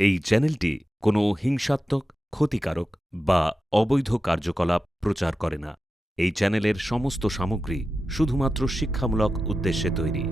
এই চ্যানেলটি কোনো হিংসাত্মক, ক্ষতিকারক বা অবৈধ কার্যকলাপ প্রচার করে না। এই চ্যানেলের সমস্ত সামগ্রী শুধুমাত্র শিক্ষামূলক উদ্দেশ্যে তৈরি।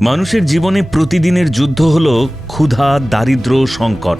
মানুষের জীবনে প্রতিদিনের যুদ্ধ হল ক্ষুধা, দারিদ্র, সংকট।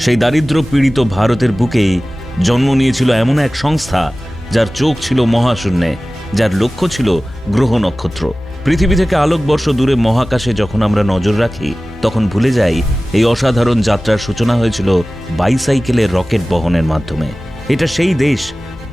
সেই দারিদ্র পীড়িত ভারতের বুকেই জন্ম নিয়েছিল এমন এক সংস্থা, যার চোখ ছিল মহাশূন্যে, যার লক্ষ্য ছিল গ্রহ নক্ষত্র। পৃথিবী থেকে আলোকবর্ষ দূরে মহাকাশে যখন আমরা নজর রাখি, তখন ভুলে যাই এই অসাধারণ যাত্রার সূচনা হয়েছিল বাইসাইকেলের রকেট বহনের মাধ্যমে। এটা সেই দেশ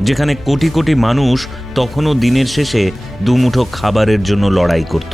যেখানে কোটি কোটি মানুষ তখনও দিনের শেষে দুমুঠো খাবারের জন্য লড়াই করত।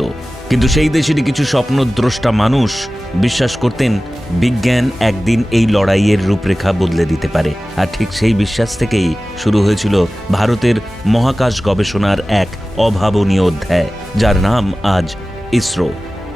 কিন্তু সেই দেশেরই কিছু স্বপ্নদ্রষ্টা মানুষ বিশ্বাস করতেন বিজ্ঞান একদিন এই লড়াইয়ের রূপরেখা বদলে দিতে পারে। আর ঠিক সেই বিশ্বাস থেকেই শুরু হয়েছিল ভারতের মহাকাশ গবেষণার এক অভাবনীয় অধ্যায়, যার নাম আজ ISRO,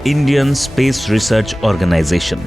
Indian Space Research Organisation.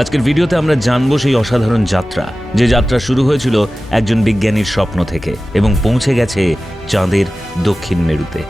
আজকের ভিডিওতে আমরা জানব সেই অসাধারণ যাত্রা, যে যাত্রা শুরু হয়েছিল একজন বিজ্ঞানীর স্বপ্ন থেকে এবং পৌঁছে গেছে চাঁদের দক্ষিণ মেরুতে।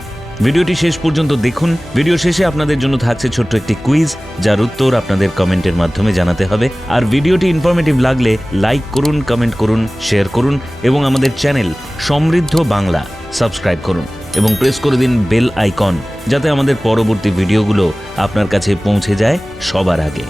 ভিডিওটি শেষ পর্যন্ত দেখুন। ভিডিও শেষে আপনাদের জন্য থাকছে ছোট্ট একটি কুইজ যার উত্তর আপনাদের কমেন্টের মাধ্যমে জানাতে হবে। আর ভিডিওটি ইনফরমেটিভ লাগলে লাইক করুন কমেন্ট করুন শেয়ার করুন এবং আমাদের চ্যানেল সমৃদ্ধ বাংলা সাবস্ক্রাইব করুন এবং প্রেস করে দিন বেল আইকন যাতে আমাদের পরবর্তী ভিডিওগুলো আপনার কাছে পৌঁছে যায় সবার আগে।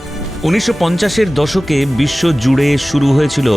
উনিশশো পঞ্চাশের দশকে বিশ্ব জুড়ে শুরু হয়েছিল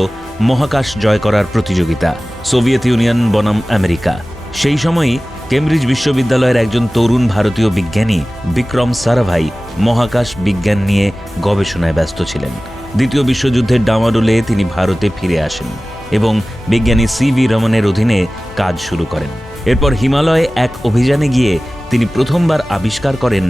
মহাকাশ জয় করার প্রতিযোগিতা, সোভিয়েত ইউনিয়ন বনাম আমেরিকা। সেই সময়ই কেমব্রিজ বিশ্ববিদ্যালয়ের একজন তরুণ ভারতীয় বিজ্ঞানী বিক্রম সারাভাই মহাকাশ বিজ্ঞান নিয়ে গবেষণায় ব্যস্ত ছিলেন। দ্বিতীয় বিশ্বযুদ্ধের ডামাডোলে তিনি ভারতে ফিরে আসেন এবং বিজ্ঞানী সি ভি রমনের অধীনে কাজ শুরু করেন। এরপর হিমালয়ে এক অভিযানে গিয়ে তিনি প্রথমবার আবিষ্কার করেন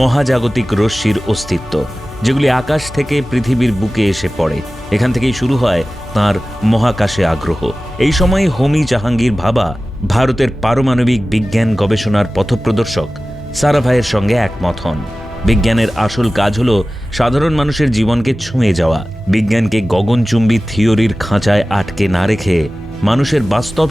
মহাজাগতিক রশ্মির অস্তিত্ব, যেগুলি আকাশ থেকে পৃথিবীর বুকে এসে পড়ে। এখান থেকেই শুরু হয় তার মহাকাশে আগ্রহ। এই সময় হোমি জাহাঙ্গীর ভাবা ভারতের পারমাণবিক বিজ্ঞান গবেষণার পথপ্রদর্শক। সারাভাইয়ের সঙ্গে একমত হন। বিজ্ঞানের আসল কাজ হল সাধারণ মানুষের জীবনকে ছুঁয়ে যাওয়া। বিজ্ঞানকে গগনচুম্বী থিওরির খাঁচায় আটকে না রেখে মানুষের বাস্তব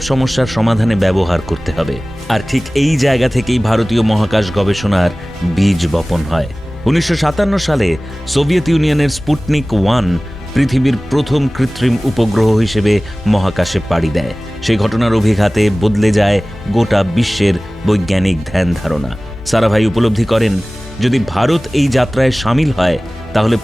সমস্যার সমাধানে ব্যবহার করতে হবে। আর ঠিক এই জায়গা থেকেই ভারতীয় মহাকাশ গবেষণার বীজ বপন হয়। উনিশশো সাতান্ন সালে সোভিয়েত ইউনিয়নের স্পুটনিক ওয়ান পৃথিবীর প্রথম কৃত্রিম উপগ্রহ হিসেবে মহাকাশে পাড়ি দেয়। সেই ঘটনার অভিঘাতে বদলে যায় গোটা বিশ্বের বৈজ্ঞানিক ধ্যান ধারণা। সারাভাই উপলব্ধি করেন, যদি ভারত এই যাত্রায় সামিল হয়, তাহলে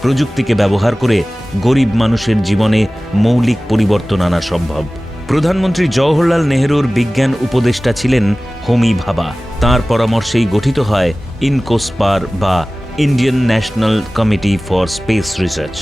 প্রযুক্তিকে ব্যবহার করে গরিব মানুষের জীবনে মৌলিক পরিবর্তন আনা সম্ভব। প্রধানমন্ত্রী জওহরলাল নেহরুর বিজ্ঞান উপদেষ্টা ছিলেন হোমি ভাবা। তার পরামর্শেই গঠিত হয় ইনকোস্পার বা Indian National Committee for Space Research.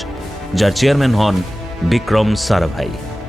যার চেয়ারম্যান হন বিক্রম সারাভাই।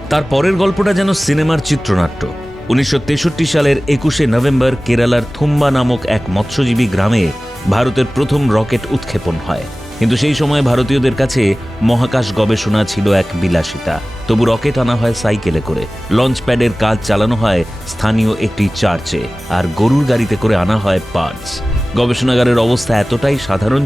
তার পরের গল্পটা যেন সিনেমার চিত্রনাট্য। উনিশশো তেষট্টি সালের একুশে নভেম্বর কেরালার থুম্বা নামক এক মৎস্যজীবী গ্রামে ভারতের প্রথম রকেট উৎক্ষেপণ হয়। কিন্তু সেই সময় ভারতীয়দের কাছে মহাকাশ গবেষণা ছিল এক বিলাসিতা। তবু রকেট আনা হয় সাইকেলে করে। লঞ্চ প্যাডের কাজ চালানো হয় স্থানীয় একটি চার্চে আর গরুর গাড়িতে করে আনা হয় পার্টস। গবেষণাগারের অবস্থা এতটাই সাধারণ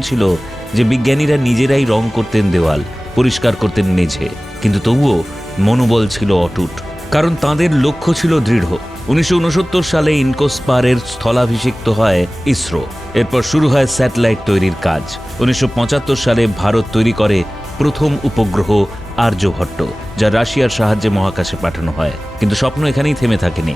ছিল যে বিজ্ঞানীরা নিজেরাই রং করতেন দেওয়াল। পরিষ্কার করতেন মেঝে, কিন্তু তবুও মনোবল ছিল অটুট। কারণ তাদের লক্ষ্য ছিল দৃঢ়। উনিশশো সালে ইনকোস্পারের স্থলাভিষিক্ত হয় ইসরো। এরপর শুরু হয় স্যাটেলাইট তৈরির কাজ। উনিশশো সালে ভারত তৈরি করে প্রথম উপগ্রহ আর্যভট্ট, যা রাশিয়ার সাহায্যে মহাকাশে পাঠানো হয়। কিন্তু স্বপ্ন এখানেই থেমে থাকেনি।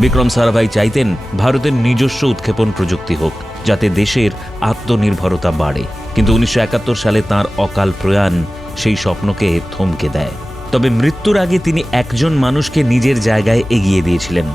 বিক্রম সারাভাই চাইতেন ভারতের নিজস্ব উৎক্ষেপণ প্রযুক্তি হোক, যাতে দেশের আত্মনির্ভরতা বাড়ে। কিন্তু উনিশশো একাত্তর সালে তার অকাল প্রয়াণ সেই স্বপ্নকে থমকে দেয়। তবে মৃত্যুর আগে তিনি একজন মানুষকে নিজের জায়গায় এগিয়ে দিয়েছিলেন,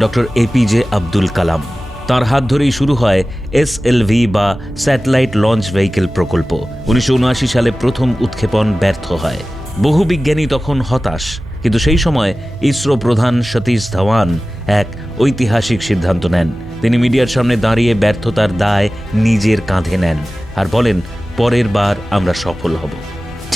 ডক্টর এপিজে আব্দুল কালাম। তার হাত ধরেই শুরু হয় এসএলভি বা স্যাটেলাইট লঞ্চ ভেহিকেল প্রকল্প। উনিশশো উনআশি সালে প্রথম উৎক্ষেপণ ব্যর্থ হয়। বহু বিজ্ঞানী তখন হতাশ, কিন্তু সেই সময় ইসরো প্রধান সতীশ ধাওয়ান এক ঐতিহাসিক সিদ্ধান্ত নেন। তিনি মিডিয়ার সামনে দাঁড়িয়ে ব্যর্থতার দায় নিজের কাঁধে নেন আর বলেন, পরের বার আমরা সফল হব।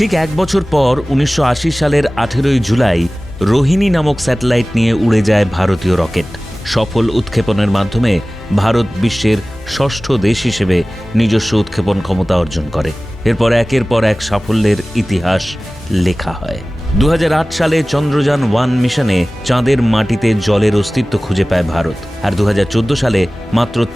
ঠিক এক বছর পর উনিশশো আশি সালের আঠেরোই জুলাই রোহিণী নামক স্যাটেলাইট নিয়ে উড়ে যায় ভারতীয় রকেট। সফল উৎক্ষেপণের মাধ্যমে ভারত বিশ্বের ষষ্ঠ দেশ হিসেবে নিজস্ব উৎক্ষেপণ ক্ষমতা অর্জন করে। এরপর একের পর এক সাফল্যের ইতিহাস লেখা হয়। দু হাজার আট সালে চন্দ্রযান ওয়ান মিশনে চাঁদের মাটিতে জলের অস্তিত্ব খুঁজে পায় ভারত। আর দু হাজার চোদ্দ সালে মাত্র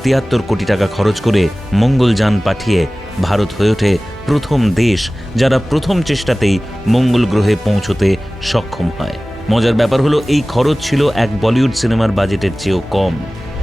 তিয়াত্তর কোটি টাকা খরচ করে মঙ্গলযান পাঠিয়ে ভারত হয়ে ওঠে প্রথম দেশ যারা প্রথম চেষ্টাতেই মঙ্গল গ্রহে পৌঁছতে সক্ষম হয়। মজার ব্যাপার হলো, এই খরচ ছিল এক বলিউড সিনেমার বাজেটের চেয়েও কম।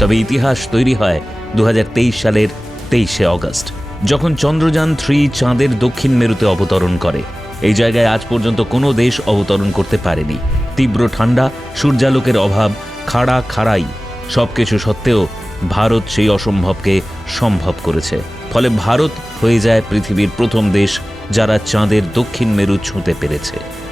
তবে ইতিহাস তৈরি হয় দু হাজার তেইশ সালের তেইশে অগস্ট, যখন চন্দ্রযান থ্রি চাঁদের দক্ষিণ মেরুতে অবতরণ করে। এই জায়গায় আজ পর্যন্ত কোনো দেশ অবতরণ করতে পারেনি। তীব্র ঠান্ডা, সূর্যালোকের অভাব, খাড়া খাড়াই, সবকিছু সত্ত্বেও ভারত সেই অসম্ভবকে সম্ভব করেছে। ফলে ভারত হয়ে যায় পৃথিবীর প্রথম দেশ যারা চাঁদের দক্ষিণ মেরু ছুঁতে পেরেছে।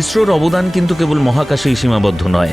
ইসরোর অবদান কিন্তু কেবল মহাকাশেই সীমাবদ্ধ নয়।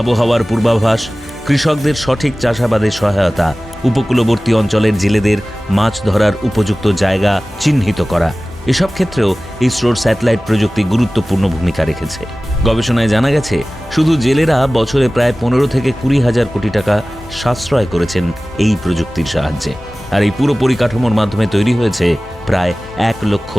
আবহাওয়ার পূর্বাভাস, কৃষকদের সঠিক চাষাবাদের সহায়তা, উপকূলবর্তী অঞ্চলের জেলেদের মাছ ধরার উপযুক্ত জায়গা চিহ্নিত করা, এসব ক্ষেত্রেও ইসরোর স্যাটেলাইট প্রযুক্তি গুরুত্বপূর্ণ ভূমিকা রেখেছে। গবেষণায় জানা গেছে, শুধু জেলেরা বছরে প্রায় পনেরো থেকে কুড়ি হাজার কোটি টাকা সাশ্রয় করেছেন এই প্রযুক্তির সাহায্যে। আর এই পুরো পরিকাঠামোর মাধ্যমে তৈরি হয়েছে প্রায় এক লক্ষ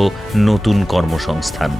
নতুন কর্মসংস্থান।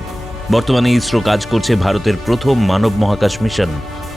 বর্তমানে ইসরো কাজ করছে ভারতের প্রথম মানব মহাকাশ মিশন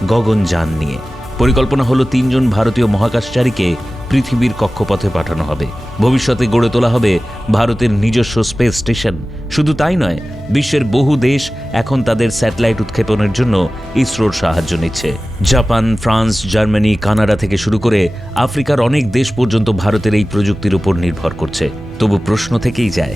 গগনযান নিয়ে। পরিকল্পনা হলো তিনজন ভারতীয় মহাকাশচারীকে পৃথিবীর কক্ষপথে পাঠানো হবে। ভবিষ্যতে গড়ে তোলা হবে ভারতের নিজস্ব স্পেস স্টেশন। শুধু তাই নয়, বিশ্বের বহু দেশ এখন তাদের স্যাটেলাইট উৎক্ষেপণের জন্য ইসরোর সাহায্য নিচ্ছে। জাপান, ফ্রান্স, জার্মানি, কানাডা থেকে শুরু করে আফ্রিকার অনেক দেশ পর্যন্ত ভারতের এই প্রযুক্তির উপর নির্ভর করছে। তবু প্রশ্ন থেকেই যায়,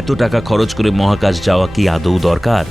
এত টাকা খরচ করে মহাকাশ যাওয়া কি আদৌ দরকার?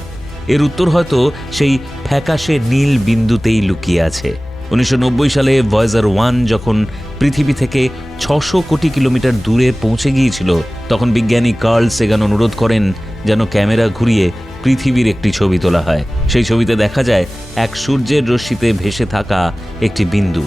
এর উত্তর হয়তো সেই ফ্যাকাশে নীল বিন্দুতেই লুকিয়ে আছে। উনিশশো নব্বই সালে ভয়েজার ওয়ান যখন পৃথিবী থেকে ছশো কোটি কিলোমিটার দূরে পৌঁছে গিয়েছিল, তখন বিজ্ঞানী কার্ল সেগান অনুরোধ করেন যেন ক্যামেরা ঘুরিয়ে পৃথিবীর একটি ছবি তোলা হয়। সেই ছবিতে দেখা যায়, এক সূর্যের রশ্মিতে ভেসে থাকা একটি বিন্দু।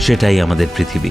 সেটাই আমাদের পৃথিবী।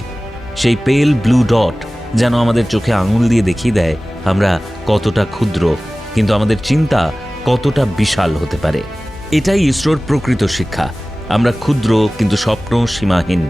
সেই পেল ব্লু ডট যেন আমাদের চোখে আঙুল দিয়ে দেখিয়ে দেয়, আমরা কতটা ক্ষুদ্র, কিন্তু আমাদের চিন্তা কতটা বিশাল হতে পারে। এটাই ইসরোর প্রকৃত শিক্ষা। আমরা ক্ষুদ্র, কিন্তু স্বপ্ন সীমাহীন।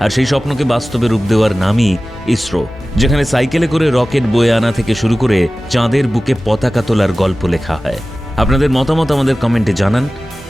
আর সেই স্বপ্নকে বাস্তবে রূপ দেওয়ার নামই ইসরো, যেখানে সাইকেলে করে রকেট বয়ে আনা থেকে শুরু করে চাঁদের বুকে পতাকা তোলার গল্প লেখা হয়। আপনাদের মতামত আমাদের কমেন্টে জানান।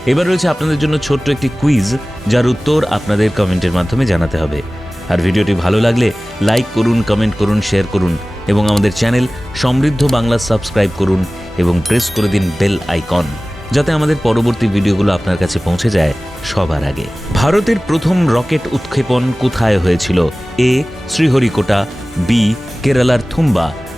এবার রয়েছে আপনাদের জন্য ছোট্ট একটি কুইজ, যার উত্তর আপনাদের কমেন্টের মাধ্যমে জানাতে হবে। আর ভিডিওটি ভালো লাগলে লাইক করুন, কমেন্ট করুন, শেয়ার করুন এবং আমাদের চ্যানেল সমৃদ্ধ বাংলা সাবস্ক্রাইব করুন এবং প্রেস করে দিন বেল আইকন। যাতে আমাদের পরবর্তী ভিডিওগুলো আপনার কাছে পৌঁছে যায় সবার আগে। ভারতের প্রথম রকেট উৎক্ষেপণ কোথায় হয়েছিল? এ, শ্রীহরিকোটা, বি, কেরালার থুম্বা,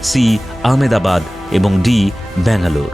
সি, আহমেদাবাদ এবং ডি, ব্যাঙ্গালোর।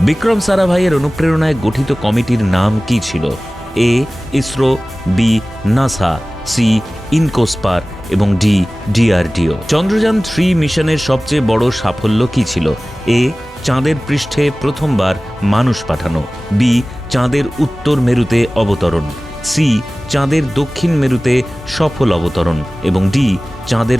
বিক্রম সারাভাইয়ের অনুপ্রেরণায় গঠিত কমিটির নাম কি ছিল? A, ISRO, B, NASA, C, INCOSPAR এবং ডি, ডিআরডিও। চন্দ্রযান থ্রি মিশনের সবচেয়ে বড় সাফল্য কি ছিল? এ চাঁদের পৃষ্ঠে প্রথমবার মানুষ পাঠানো। বি চাঁদের উত্তর মেরুতে অবতরণ। সি চাঁদের দক্ষিণ মেরুতে সফল অবতরণ। এবং ডি চাঁদের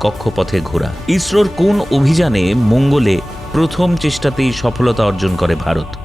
কক্ষপথে ঘোরা। ইসরোর কোন অভিযানে মঙ্গলে প্রথম চেষ্টাতেই সফলতা অর্জন করে Bharat?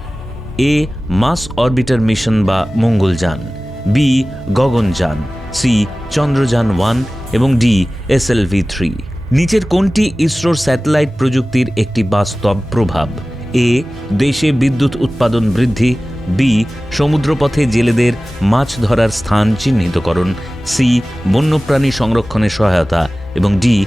A Mars orbiter mission বা Mangalyaan B Gaganyaan C Chandrayaan one. এবং ডি এস এসএলভি থ্রি। নিচের কোনটি ইসরোর স্যাটেলাইট প্রযুক্তির একটি বাস্তব প্রভাব? এ, দেশে বিদ্যুৎ উৎপাদন বৃদ্ধি, বি, সমুদ্রপথে জেলেদের মাছ ধরার স্থান চিহ্নিতকরণ, সি, বন্যপ্রাণী সংরক্ষণে সহায়তা, এবং ডি,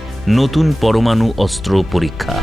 নতুন পরমাণু অস্ত্র পরীক্ষা।